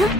Wings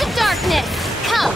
of Darkness, come!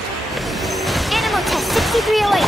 Animal Test 6308.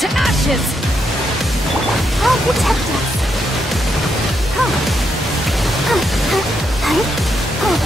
To ashes! I'll protect us. Huh. Huh, huh, huh, huh.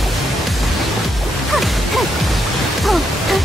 Huh, huh, huh, huh, huh.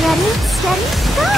Ready, steady, go!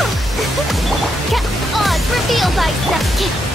Get odds revealed thyself.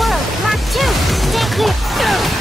Swirl, Mark 2, stand clear.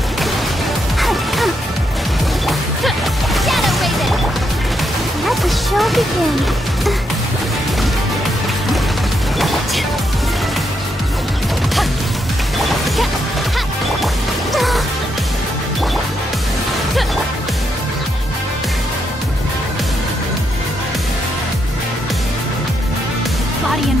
Body and.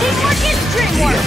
Teamwork is dreamwork!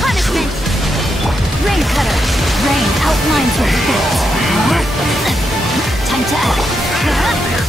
Punishment! Rain cutter! Rain outlines your fate. Time to act.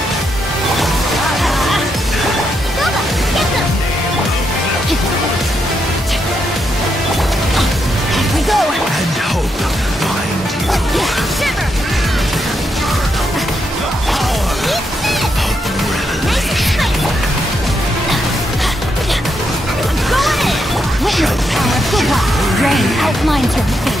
Booba! Rain outlines your fate.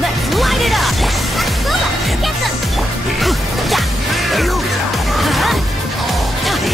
Let's light it up! Get!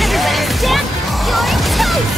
Everybody stand! You're toast!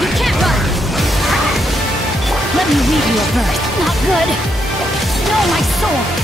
You can't run! Let me read you a verse. Not good. Know my sword.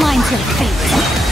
Mind to fate.